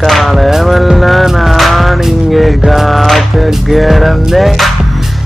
காலமெல்லாம் நான் இங்கே காத்து கிடந்தேன்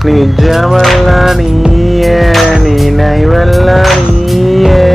நிஜமெல்லாம் நீயே நினைவெல்லாம் நீயே.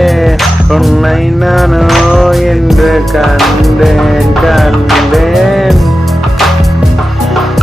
உன்னை நானோ என்று கண்டேன் கண்டேன்.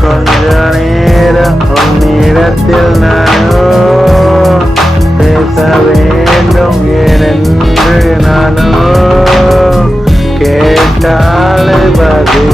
கொஞ்ச நேரம் உன்னிடத்தில் நானோ பேச வேண்டும் ஏனென்று நானோ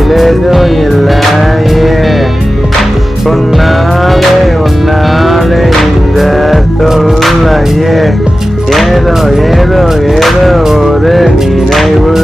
பதிலெதும் இல்லையே. உன்னாலே உன்னாலே இந்த தொல்லையே. ஏதோ ஏதோ ஏதோ ஒரு நினைவு.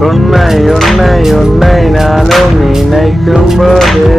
உன்னை உன்னை உன்னை நானும் நினைக்கும் போது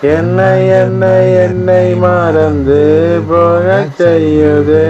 என்னை என்னை என்னை மறந்து போக செய்யுதே.